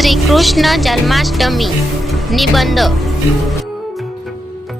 श्रीकृष्ण जन्माष्टमी. निबंध.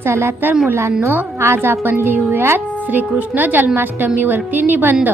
चला तर मुलांनो आज आपण लिहूयात श्रीकृष्ण जन्माष्टमीवरती निबंध.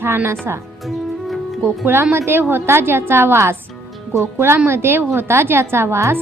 छान असा. गोकुळामध्ये होता ज्याचा वास. गोकुळामध्ये होता ज्याचा वास.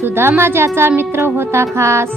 सुदामा ज्याचा मित्र होता खास.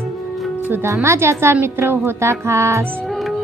सुदामा ज्याचा मित्र होता खास.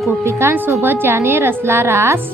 गोपिकांसोबत ज्याने रसला रास.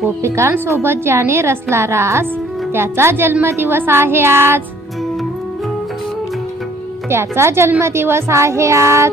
गोपिकांसोबत ज्याने रसला रास. त्याचा जन्मदिवस आहे आज. त्याचा जन्मदिवस आहे आज.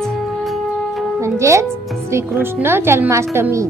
म्हणजेच श्रीकृष्ण जन्माष्टमी.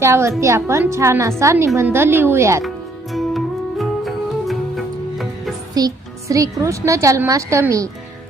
त्यावरती आपण छान असा निबंध लिहूयात. श्री श्रीकृष्ण जन्माष्टमी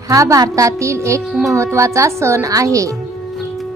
हा भारतातील एक महत्त्वाचा सण आहे.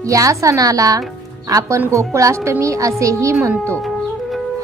या सणाला आपण गोकुळाष्टमी असेही म्हणतो.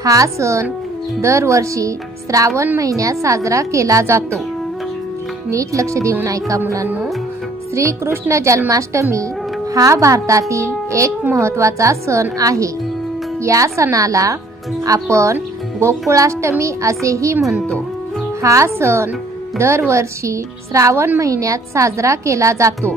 हा सण दरवर्षी श्रावण महिन्यात साजरा केला जातो. नीट लक्ष देऊन ऐका मुलांनो. श्रीकृष्ण जन्माष्टमी हा भारतातील एक महत्त्वाचा सण आहे. या सणाला आपण गोकुळाष्टमी असेही म्हणतो. हा सण दरवर्षी श्रावण महिन्यात साजरा केला जातो.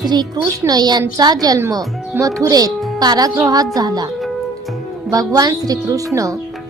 श्रीकृष्ण यांचा जन्म मथुरेत कारागृहात झाला. भगवान श्रीकृष्ण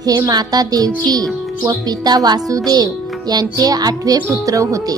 हे माता देवकी व पिता वासुदेव यांचे आठवे पुत्र होते.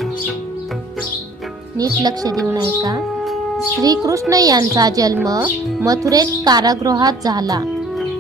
नीट लक्ष देऊन ऐका श्रीकृष्ण यांचा जन्म मथुरेत कारागृहात झाला.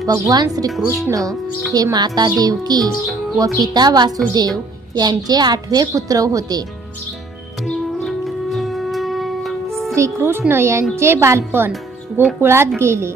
भगवान श्रीकृष्ण हे माता देवकी व पिता वासुदेव यांचे आठवे पुत्र होते. श्रीकृष्ण यांचे बालपण गोकुळात गेले.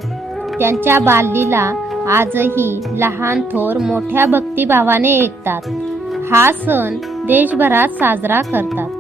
त्यांच्या बाललीला आजही लहान थोर मोठ्या भक्तिभावाने ऐकतात. हा सण देशभरात साजरा करतात.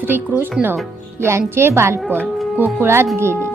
श्रीकृष्ण यांचे बालपण गोकुळात गेले.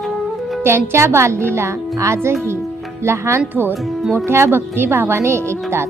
त्यांच्या बाललीला आजही लहान थोर मोठ्या भक्तिभावाने ऐकतात.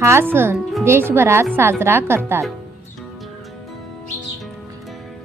हा सण देशभरात साजरा करतात.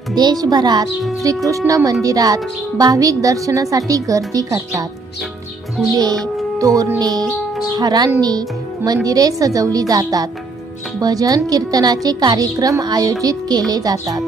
देशभरात श्रीकृष्ण मंदिरात भाविक दर्शनासाठी गर्दी करतात. फुले तोरणे हारांनी मंदिरे सजवली जातात. भजन कीर्तनाचे कार्यक्रम आयोजित केले जातात.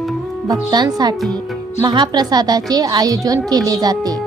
भक्तांसाठी महाप्रसादाचे आयोजन केले जाते.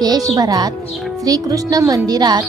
देशभरात श्रीकृष्ण मंदिरात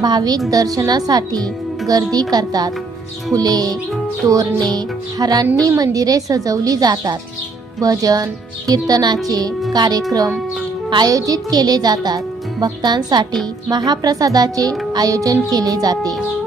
भाविक दर्शनासाठी गर्दी करतात. फुले तोरणे हरांनी मंदिरे सजवली जातात. भजन कीर्तनाचे कार्यक्रम आयोजित केले जातात. भक्तांसाठी महाप्रसादाचे आयोजन केले जाते.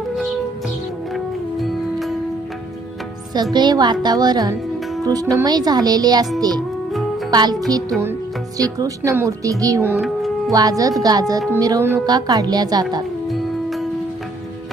सगळे वातावरण कृष्णमय झालेले असते. पालखीतून श्रीकृष्ण मूर्ती घेऊन वाजत गाजत मिरवणुका काढल्या जातात.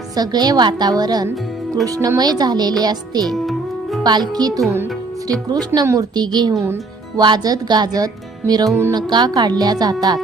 सगळे वातावरण कृष्णमय झालेले असते. पालखीतून श्रीकृष्ण मूर्ती घेऊन वाजत गाजत मिरवणुका काढल्या जातात.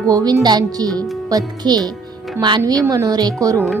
गोविंदांची पथके मानवी मनोरे करून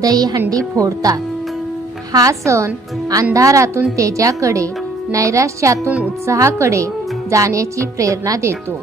दहीहंडी फोडतात. हा सण अंधारातून तेजाकडे नैराश्यातून उत्साहाकडे जाण्याची प्रेरणा देतो.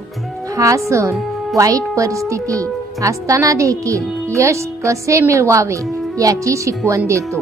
हा सण वाईट परिस्थिती असताना देखील यश कसे मिळवावे याची शिकवण देतो.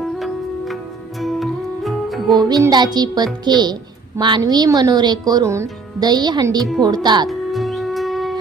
गोविंदाची पथके मानवी मनोरे करून दहीहंडी फोडतात.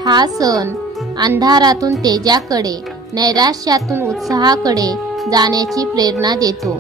हा सण अंधारातून तेजाकडे नैराश्यातून उत्साहाकडे जाण्याची प्रेरणा देतो.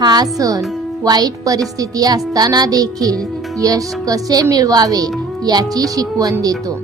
हा सण वाईट परिस्थिती असताना देखील यश कसे मिळवावे याची शिकवण देतो.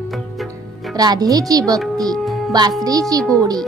राधेची भक्ती बासरीची गोडी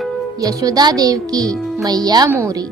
यशोदा देवकी मैया मोरी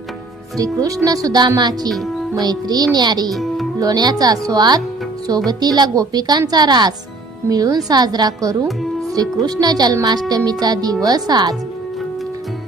श्रीकृष्ण सुदामाची मैत्री न्यारी लोण्याचा स्वाद सोबतीला गोपिकांचा रास. मिळून साजरा करू श्रीकृष्ण जन्माष्टमीचा दिवस आज.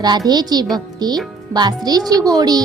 राधेची भक्ती बासरीची गोडी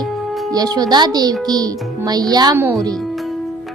यशोदा देवकी मैया मोरी.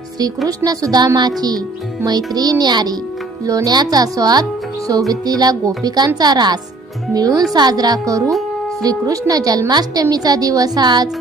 श्रीकृष्ण सुदामाची मैत्री न्यारी. लोण्याचा स्वाद सोबतीला गोपिकांचा रास. मिळून साजरा करू श्रीकृष्ण जन्माष्टमीचा दिवस आज.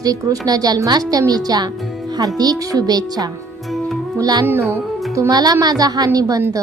श्रीकृष्ण जन्माष्टमीच्या हार्दिक शुभेच्छा. मुलांनो तुम्हाला माझा हा निबंध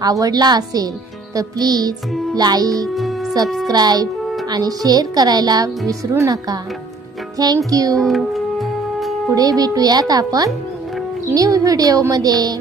आवडला असेल तर प्लीज लाईक सबस्क्राईब आणि शेअर करायला विसरू नका. थँक्यू पुढे भेटूयात आपण न्यू व्हिडिओमध्ये.